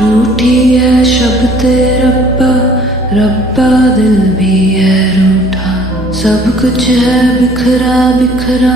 रूठी है शब्द रब्बा रब्बा दिल भी है रूठा। सब कुछ है बिखरा बिखरा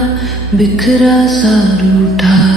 बिखरा सा रूठा।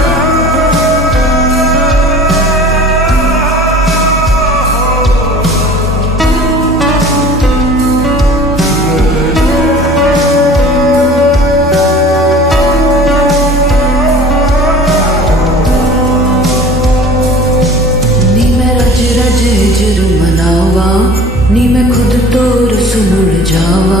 नी मैं खुद तोर सुन जावा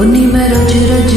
उन्नी मैं रज रज